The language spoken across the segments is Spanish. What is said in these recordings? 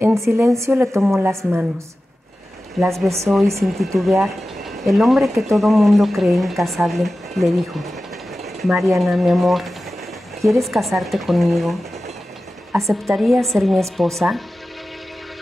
En silencio, le tomó las manos, las besó y sin titubear, el hombre que todo mundo cree incasable le dijo, Mariana, mi amor, ¿quieres casarte conmigo? ¿Aceptarías ser mi esposa?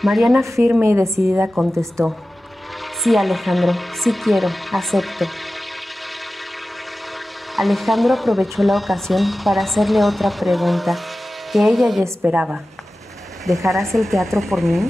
Mariana firme y decidida contestó, Sí, Alejandro, sí quiero, acepto. Alejandro aprovechó la ocasión para hacerle otra pregunta que ella ya esperaba. ¿Dejarás el teatro por mí?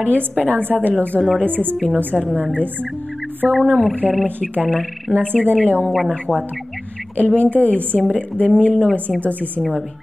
María Esperanza de los Dolores Espinosa Hernández fue una mujer mexicana nacida en León, Guanajuato, el 20 de diciembre de 1919,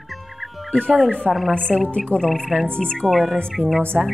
hija del farmacéutico don Francisco R. Espinosa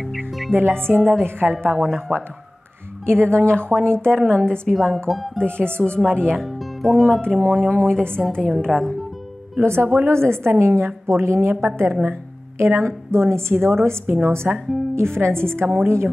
de la hacienda de Jalpa, Guanajuato, y de doña Juanita Hernández Vivanco de Jesús María, un matrimonio muy decente y honrado. Los abuelos de esta niña, por línea paterna, eran don Isidoro Espinosa y Francisca Murillo,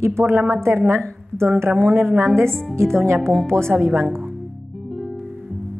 y por la materna, don Ramón Hernández y doña Pomposa Vivanco.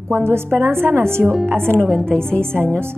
Cuando Esperanza nació hace 96 años,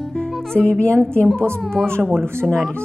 se vivían tiempos postrevolucionarios.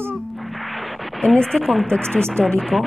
En este contexto histórico,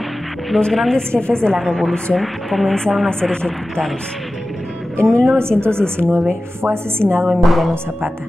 los grandes jefes de la revolución comenzaron a ser ejecutados. En 1919 fue asesinado Emiliano Zapata.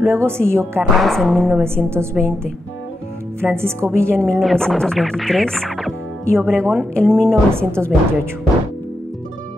Luego siguió Carranza en 1920 Francisco Villa en 1923 y Obregón en 1928.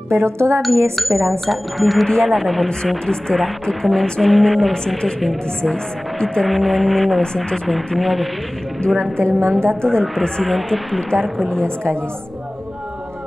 Pero todavía Esperanza viviría la Revolución Cristera que comenzó en 1926 y terminó en 1929 durante el mandato del presidente Plutarco Elías Calles.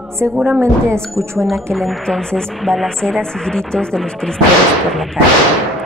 Seguramente escuchó en aquel entonces balaceras y gritos de los cristianos por la calle.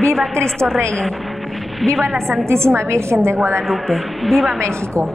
¡Viva Cristo Rey! Viva la Santísima Virgen de Guadalupe. Viva México.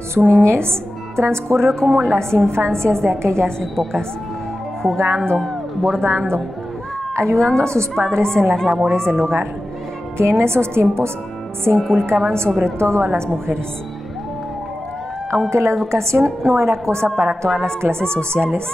Su niñez transcurrió como las infancias de aquellas épocas, jugando, bordando, ayudando a sus padres en las labores del hogar, que en esos tiempos se inculcaban sobre todo a las mujeres. Aunque la educación no era cosa para todas las clases sociales,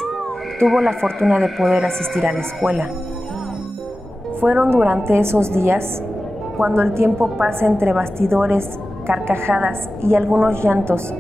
tuvo la fortuna de poder asistir a la escuela fueron durante esos días, cuando el tiempo pasa entre bastidores, carcajadas y algunos llantos,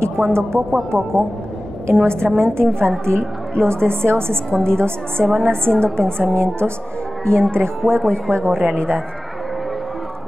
y cuando poco a poco, en nuestra mente infantil, los deseos escondidos se van haciendo pensamientos y entre juego y juego realidad.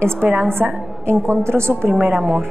Esperanza encontró su primer amor.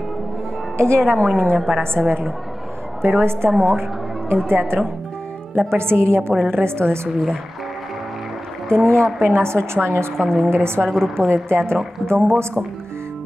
Ella era muy niña para saberlo, pero este amor, el teatro, la perseguiría por el resto de su vida. Tenía apenas ocho años cuando ingresó al grupo de teatro Don Bosco,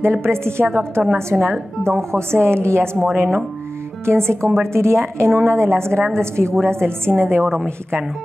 del prestigiado actor nacional Don José Elías Moreno, quien se convertiría en una de las grandes figuras del cine de oro mexicano.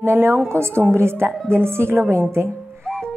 En el León costumbrista del siglo XX,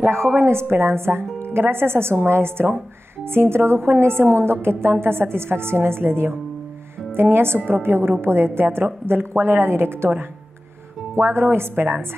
la joven Esperanza, gracias a su maestro, se introdujo en ese mundo que tantas satisfacciones le dio. Tenía su propio grupo de teatro del cual era directora, Cuadro Esperanza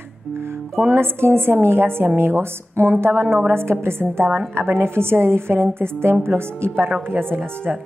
con unas 15 amigas y amigos, montaban obras que presentaban a beneficio de diferentes templos y parroquias de la ciudad.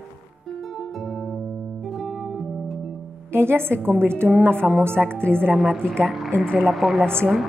Ella se convirtió en una famosa actriz dramática entre la población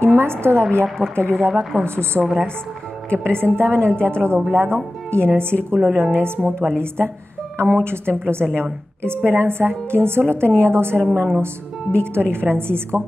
y más todavía porque ayudaba con sus obras que presentaba en el teatro doblado y en el círculo leonés mutualista a muchos templos de León. Esperanza, quien solo tenía dos hermanos, Víctor y Francisco,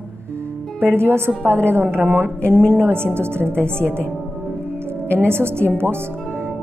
perdió a su padre don Ramón en 1937. En esos tiempos,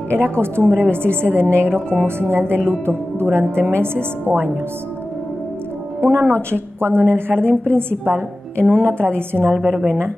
era costumbre vestirse de negro como señal de luto durante meses o años. Una noche, cuando en el jardín principal, en una tradicional verbena,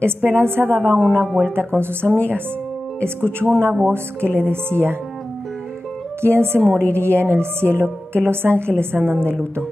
Esperanza daba una vuelta con sus amigas, escuchó una voz que le decía, ¿quién se moriría en el cielo que los ángeles andan de luto?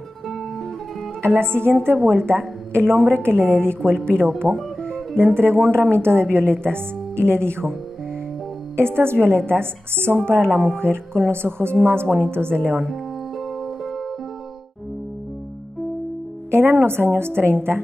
A la siguiente vuelta, el hombre que le dedicó el piropo le entregó un ramito de violetas y le dijo, estas violetas son para la mujer con los ojos más bonitos de León. Eran los años 30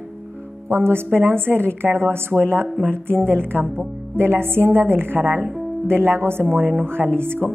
cuando Esperanza y Ricardo Azuela Martín del Campo, de la hacienda del Jaral, de Lagos de Moreno, Jalisco,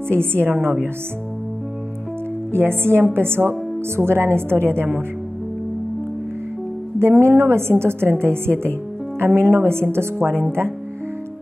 se hicieron novios. Y así empezó su gran historia de amor. De 1937 a 1940,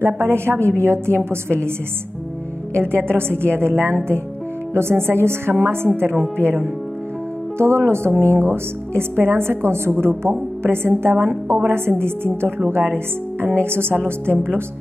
la pareja vivió tiempos felices. El teatro seguía adelante, los ensayos jamás interrumpieron. Todos los domingos, Esperanza con su grupo presentaban obras en distintos lugares, anexos a los templos,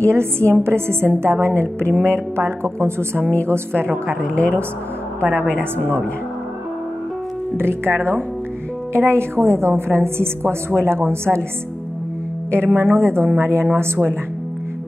y él siempre se sentaba en el primer palco con sus amigos ferrocarrileros para ver a su novia. Ricardo era hijo de don Francisco Azuela González, hermano de don Mariano Azuela,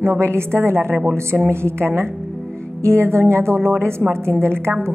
novelista de la Revolución Mexicana, y de doña Dolores Martín del Campo,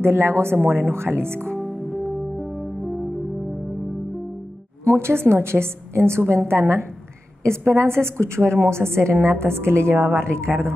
de Lagos de Moreno, Jalisco. Muchas noches, en su ventana, Esperanza escuchó hermosas serenatas que le llevaba Ricardo,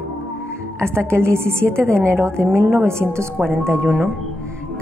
hasta que el 17 de enero de 1941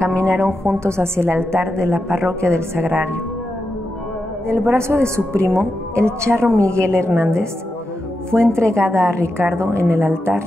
caminaron juntos hacia el altar de la parroquia del Sagrario. Del brazo de su primo, el charro Miguel Hernández, fue entregada a Ricardo en el altar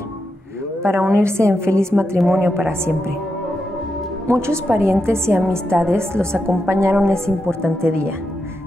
para unirse en feliz matrimonio para siempre. Muchos parientes y amistades los acompañaron ese importante día,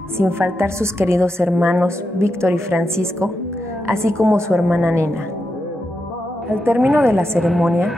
sin faltar sus queridos hermanos Víctor y Francisco, así como su hermana Nena. Al término de la ceremonia,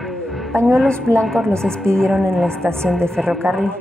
pañuelos blancos los despidieron en la estación de ferrocarril,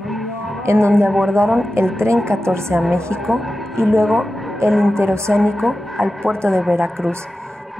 en donde abordaron el tren 14 a México y luego el interoceánico al puerto de Veracruz,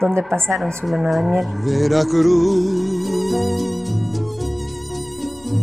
donde pasaron su luna de miel. Veracruz,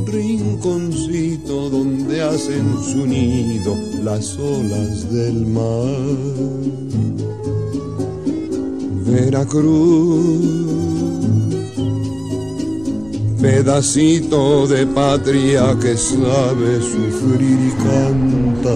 rinconcito donde hacen su nido las olas del mar. Veracruz, pedacito de patria que sabe sufrir y cantar.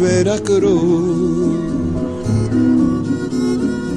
Veracruz.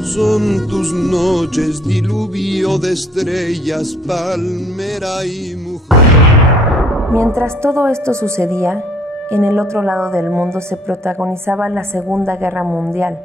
Son tus noches diluvio de estrellas, palmera y mujer. Mientras todo esto sucedía, en el otro lado del mundo se protagonizaba la Segunda Guerra Mundial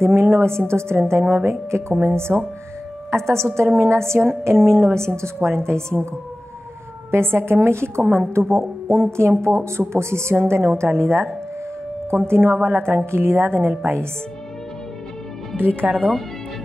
de 1939 que comenzó hasta su terminación en 1945. Pese a que México mantuvo un tiempo su posición de neutralidad, continuaba la tranquilidad en el país. Ricardo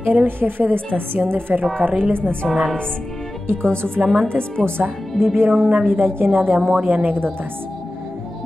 era el jefe de estación de ferrocarriles nacionales y con su flamante esposa vivieron una vida llena de amor y anécdotas,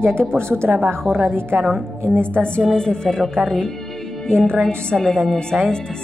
ya que por su trabajo radicaron en estaciones de ferrocarril y en ranchos aledaños a estas,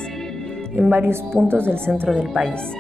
en varios puntos del centro del país.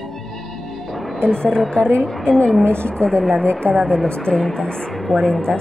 El ferrocarril en el México de la década de los 30, 40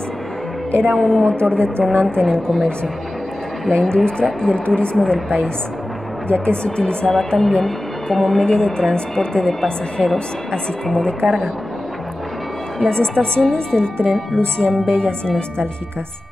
era un motor detonante en el comercio, la industria y el turismo del país, ya que se utilizaba también como medio de transporte de pasajeros, así como de carga. Las estaciones del tren lucían bellas y nostálgicas.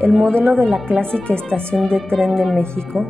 El modelo de la clásica estación de tren de México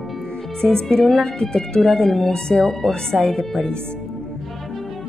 se inspiró en la arquitectura del Museo Orsay de París,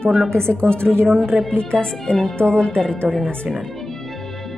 por lo que se construyeron réplicas en todo el territorio nacional.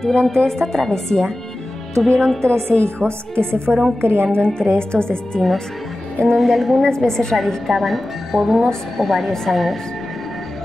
Durante esta travesía tuvieron 13 hijos que se fueron criando entre estos destinos en donde algunas veces radicaban por unos o varios años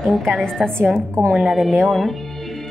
en cada estación como en la de León,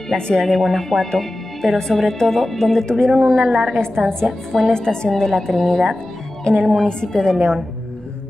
la ciudad de Guanajuato, pero sobre todo donde tuvieron una larga estancia fue en la estación de la Trinidad en el municipio de León,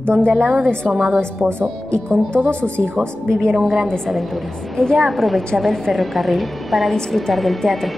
donde al lado de su amado esposo y con todos sus hijos vivieron grandes aventuras. Ella aprovechaba el ferrocarril para disfrutar del teatro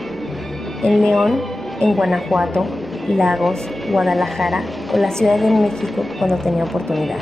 en León, en Guanajuato, Lagos, Guadalajara o la Ciudad de México cuando tenía oportunidad.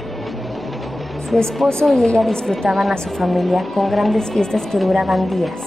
Su esposo y ella disfrutaban a su familia con grandes fiestas que duraban días.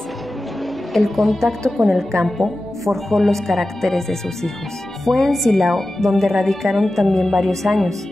El contacto con el campo forjó los caracteres de sus hijos. Fue en Silao donde radicaron también varios años.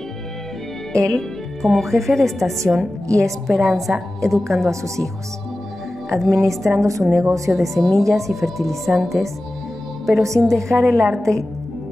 Él como jefe de estación y Esperanza educando a sus hijos, administrando su negocio de semillas y fertilizantes, pero sin dejar el arte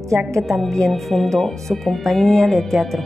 ya que también fundó su compañía de teatro,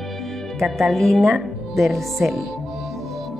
Catalina Dercel.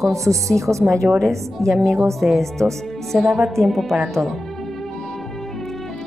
Con sus hijos mayores y amigos de estos, se daba tiempo para todo.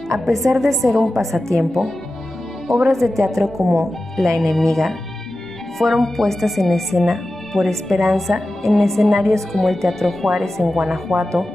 A pesar de ser un pasatiempo, obras de teatro como La enemiga fueron puestas en escena por Esperanza en escenarios como el Teatro Juárez en Guanajuato,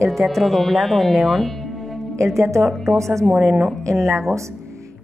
el Teatro Doblado en León, el Teatro Rosas Moreno en Lagos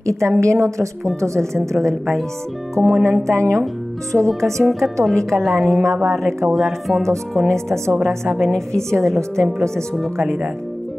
y también otros puntos del centro del país. Como en antaño, su educación católica la animaba a recaudar fondos con estas obras a beneficio de los templos de su localidad.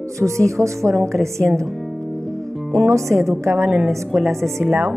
Sus hijos fueron creciendo. Unos se educaban en escuelas de Silao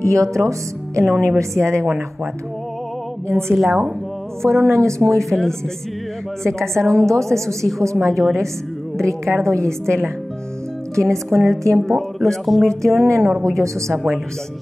y otros en la Universidad de Guanajuato. En Silao fueron años muy felices. Se casaron dos de sus hijos mayores, Ricardo y Estela, quienes con el tiempo los convirtieron en orgullosos abuelos.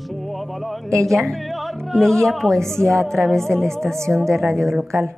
Ella leía poesía a través de la estación de radio local.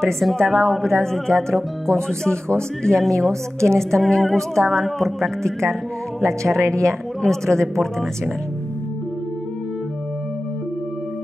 Presentaba obras de teatro con sus hijos y amigos, quienes también gustaban por practicar la charrería, nuestro deporte nacional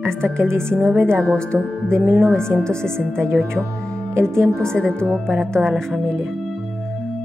hasta que el 19 de agosto de 1968 el tiempo se detuvo para toda la familia.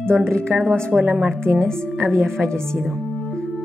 Don Ricardo Azuela Martínez había fallecido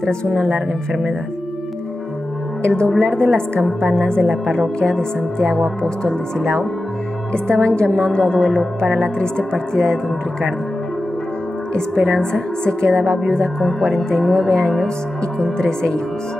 tras una larga enfermedad. El doblar de las campanas de la parroquia de Santiago Apóstol de Silao estaban llamando a duelo para la triste partida de don Ricardo. Esperanza se quedaba viuda con 49 años y con 13 hijos.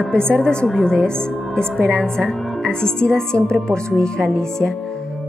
A pesar de su viudez, Esperanza, asistida siempre por su hija Alicia,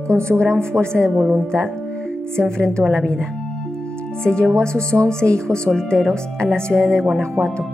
con su gran fuerza de voluntad, se enfrentó a la vida. Se llevó a sus once hijos solteros a la ciudad de Guanajuato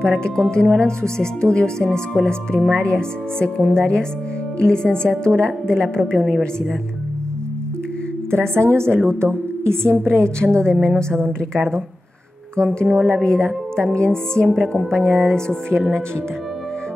para que continuaran sus estudios en escuelas primarias, secundarias y licenciatura de la propia universidad. Tras años de luto y siempre echando de menos a don Ricardo, Continuó la vida también siempre acompañada de su fiel Nachita,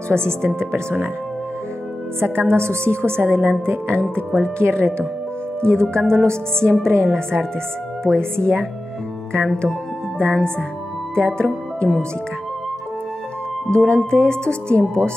su asistente personal, sacando a sus hijos adelante ante cualquier reto y educándolos siempre en las artes, poesía, canto, danza, teatro y música. Durante estos tiempos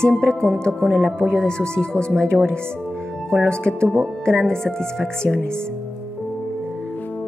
siempre contó con el apoyo de sus hijos mayores, con los que tuvo grandes satisfacciones.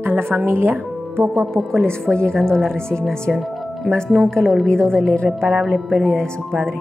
A la familia poco a poco les fue llegando la resignación, mas nunca el olvido de la irreparable pérdida de su padre.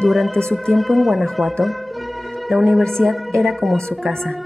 Durante su tiempo en Guanajuato, la universidad era como su casa,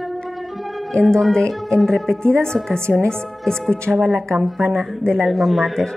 en donde en repetidas ocasiones escuchaba la campana del alma mater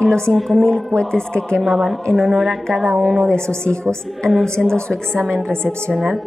y los cinco mil cohetes que quemaban en honor a cada uno de sus hijos anunciando su examen recepcional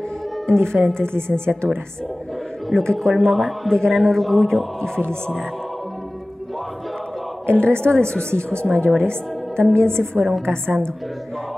en diferentes licenciaturas lo que colmaba de gran orgullo y felicidad. El resto de sus hijos mayores también se fueron casando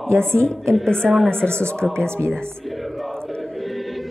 y así empezaron a hacer sus propias vidas.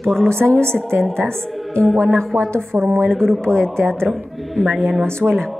Por los años 70, en Guanajuato formó el grupo de teatro Mariano Azuela,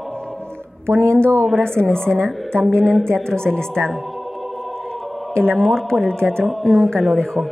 poniendo obras en escena también en teatros del Estado. El amor por el teatro nunca lo dejó.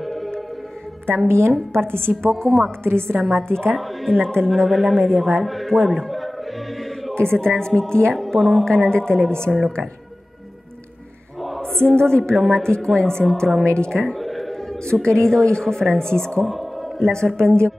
También participó como actriz dramática en la telenovela medieval Pueblo, que se transmitía por un canal de televisión local. Siendo diplomático en Centroamérica, su querido hijo Francisco la sorprendió.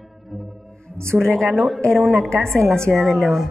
Su regalo era una casa en la ciudad de León.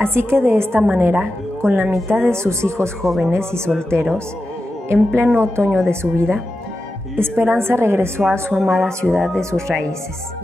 Así que de esta manera, con la mitad de sus hijos jóvenes y solteros, en pleno otoño de su vida, Esperanza regresó a su amada ciudad de sus raíces,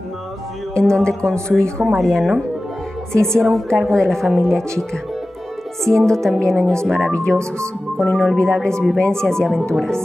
en donde con su hijo Mariano se hicieron cargo de la familia chica, siendo también años maravillosos, con inolvidables vivencias y aventuras.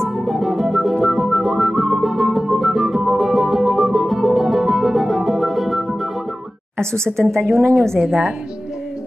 A sus 71 años de edad,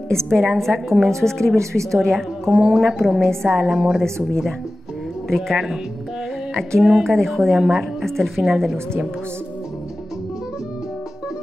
Esperanza comenzó a escribir su historia como una promesa al amor de su vida, Ricardo, a quien nunca dejó de amar hasta el final de los tiempos.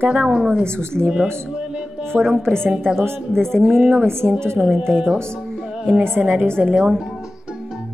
Cada uno de sus libros fueron presentados desde 1992 en escenarios de León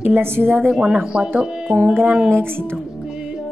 y la ciudad de Guanajuato con gran éxito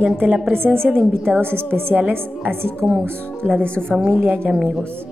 y ante la presencia de invitados especiales así como la de su familia y amigos.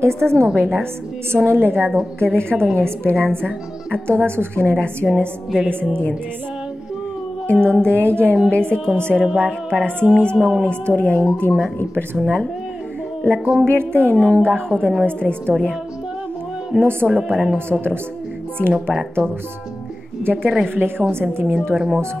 Estas novelas son el legado que deja Doña Esperanza a todas sus generaciones de descendientes, en donde ella en vez de conservar para sí misma una historia íntima y personal, la convierte en un gajo de nuestra historia, no solo para nosotros, sino para todos, ya que refleja un sentimiento hermoso,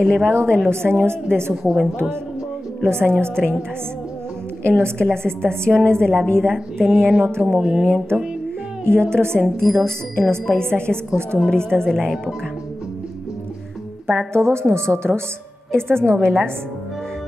elevado de los años de su juventud, los años 30, en los que las estaciones de la vida tenían otro movimiento y otros sentidos en los paisajes costumbristas de la época. Para todos nosotros, estas novelas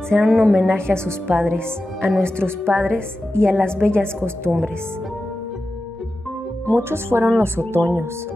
serán un homenaje a sus padres, a nuestros padres y a las bellas costumbres. Muchos fueron los otoños,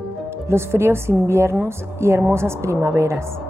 los fríos inviernos y hermosas primaveras,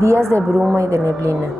días de bruma y de neblina,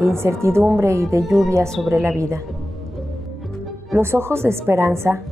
de incertidumbre y de lluvia sobre la vida. Los ojos de esperanza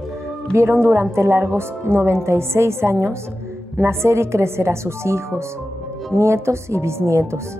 vieron durante largos 96 años nacer y crecer a sus hijos, nietos y bisnietos,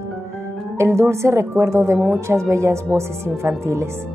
el dulce recuerdo de muchas bellas voces infantiles,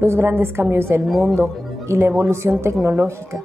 los grandes cambios del mundo y la evolución tecnológica.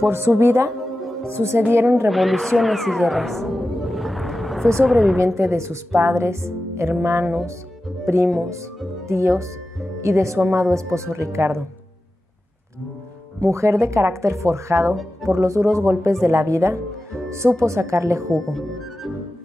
Por su vida sucedieron revoluciones y guerras. Fue sobreviviente de sus padres, hermanos, primos, tíos y de su amado esposo Ricardo. Mujer de carácter forjado por los duros golpes de la vida, supo sacarle jugo,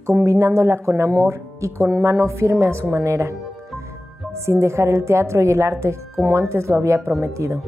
combinándola con amor y con mano firme a su manera, sin dejar el teatro y el arte como antes lo había prometido.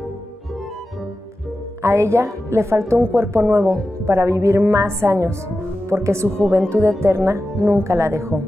A ella le faltó un cuerpo nuevo para vivir más años porque su juventud eterna nunca la dejó.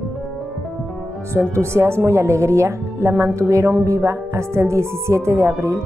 Su entusiasmo y alegría la mantuvieron viva hasta el 17 de abril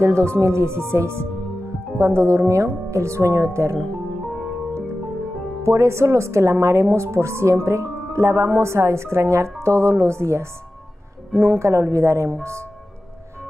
del 2016, cuando durmió el sueño eterno. Por eso los que la amaremos por siempre, la vamos a extrañar todos los días. Nunca la olvidaremos.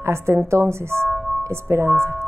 Hasta entonces, esperanza.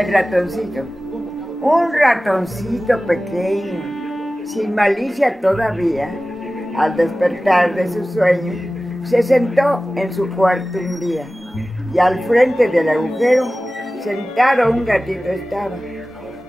El ratoncito. Un ratoncito pequeño, sin malicia todavía, al despertar de su sueño, se sentó en su cuarto un día y al frente del agujero, sentado un gatito estaba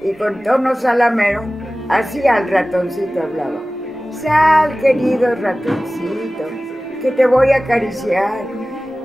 y con tono salamero, así al ratoncito hablaba. Sal, querido ratoncito, que te voy a acariciar.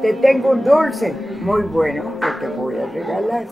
Te tengo un dulce muy bueno que te voy a regalar.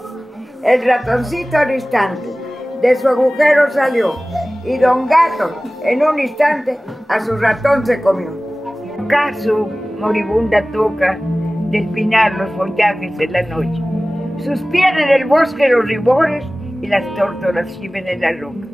El ratoncito al instante de su agujero salió y don Gato en un instante a su ratón se comió. Caso moribunda toca despinar los follajes de la noche. Suspiran en el bosque los ribores y las tórtolas gimen en la roca.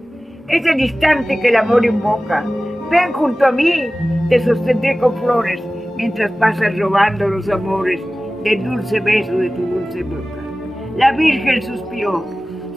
Es el instante que el amor invoca. Ven junto a mí, te sostendré con flores mientras pasas robando los amores del dulce beso de tu dulce boca. La Virgen suspiró.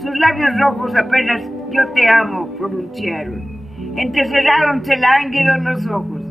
Sus labios rojos apenas yo te amo pronunciaron. Entrecerráronse lánguidos los ojos.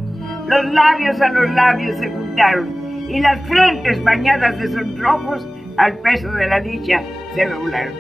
Los labios a los labios se juntaron y las frentes bañadas de sonrojos al peso de la dicha se doblaron.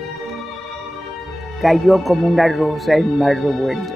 Cayó como una rosa en mar revuelto.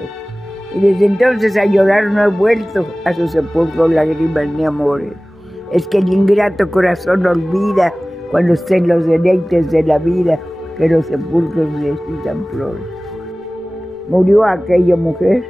Y desde entonces a llorar no he vuelto a su sepulcro lágrimas ni amores. Es que el ingrato corazón olvida cuando estén los deleites de la vida que los sepulcros necesitan flores. Murió aquella mujer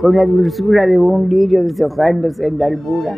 con la dulzura de un lirio deshojándose en la albura.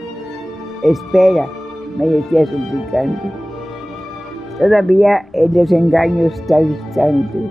Espera, me decía suplicante. Todavía el desengaño está distante.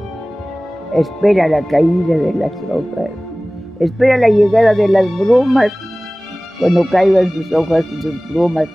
Espera la caída de las hojas. Espera la llegada de las brumas cuando caigan sus hojas y sus plumas,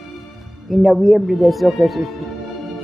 y noviembre deshoja sus,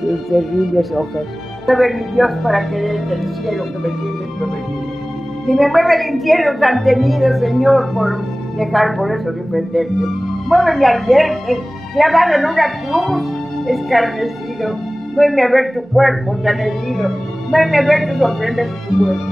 sus terribles hojas. Mueve mi Dios para que desde el cielo que me tienes prometido. Y me mueve el infierno tan temido, Señor, por dejar por eso de ofenderte. Muéveme al verte, clavado en una cruz, escarnecido. Muéveme a ver tu cuerpo tan herido. Muéveme a ver tus ofrendas y tu cuerpo.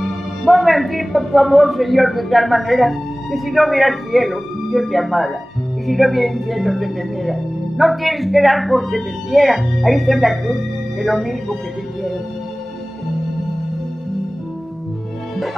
Muéveme en ti por tu amor, Señor, de tal manera que si no hubiera cielo, yo te amara. Si no hubiera infierno, te temiera. No tienes que dar porque te quiera. Ahí está la cruz, de lo mismo que te quiero.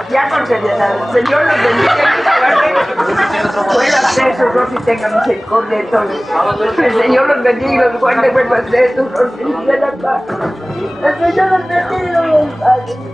Ya porque el Señor los bendiga y los guarde. Buenas esos dos y tengan misericordia de todos. El Señor los bendiga y los guarde. Esos dos y de la paz. El Señor los bendiga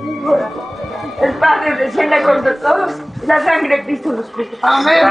y. El Padre descienda contra todos. La sangre de Cristo los cuida. Amén.